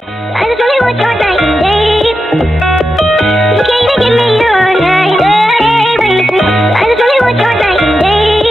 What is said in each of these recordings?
I just really want your night and day. You can't even give me your night. I just really want your night and day.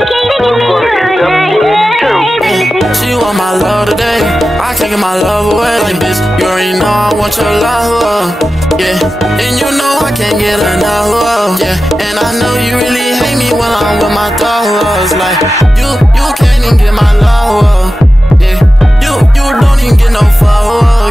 You can't even give me your night and day. Want my love today. I can't my love away. Like, bitch, you already know I want your love. Yeah, and you know I can't get enough. Yeah, and I know you really hate me when I'm with my dogs. Like, you,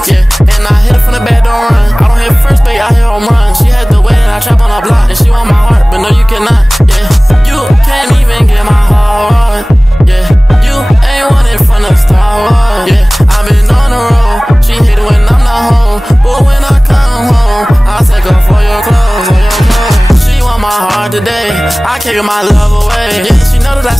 Yeah, and I hit it from the back, don't run. I don't hit first, but I hit home run. She had the way that I trap on her block, and she want my heart, but no, you cannot. Yeah, you can't even get my heart. Yeah, you ain't one in front of Star Wars. Yeah, I've been on the road. She hate it when I'm not home, but when I come home, I take off for your clothes, for your clothes. She want my heart today. I can't get my love away. Yeah, she know that I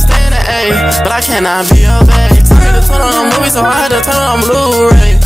stay in the A, but I cannot be a babe. Tell me to turn on the movie, so I had to turn on Blu-ray.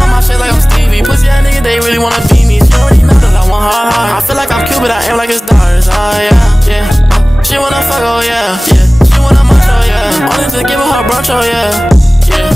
I on my shit like I'm Stevie. Pussy ass nigga, they really wanna be me. She already know that I want her heart. I feel like I'm Cupid, I aim like it's stars. Oh ah, yeah, yeah. She wanna fuck, oh yeah, yeah. She wanna munch, oh yeah. Only to give her her brunch, oh yeah, yeah.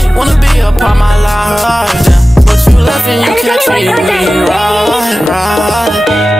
She wanna be a part of my life, yeah. But you left and you can't treat me right, right.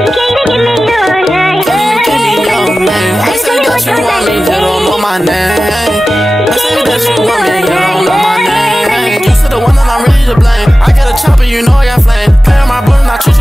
You can't give me night Can you give me your name? They say that you want me, you don't know my name. They say that you want me,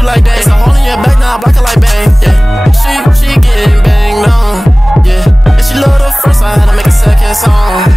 like that. It's a hole in your back, now I block it like bang. Yeah, she she getting banged on. Yeah, and she love the first, I had to make a second song.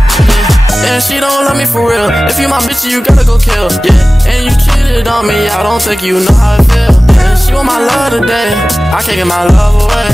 Yeah, and she don't love me for real. If you my bitch, you gotta go kill. Yeah, and you cheated on me, I don't think you know how I feel. Yeah, she want my love today. I can't get my love away.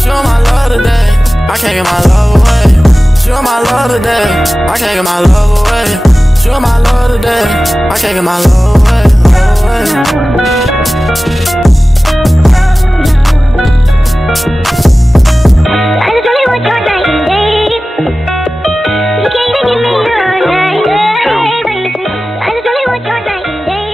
She want my love today. I can't get my love away. She want my love today. I can't get my love away. She want my love today. I can't get my love away. Love away.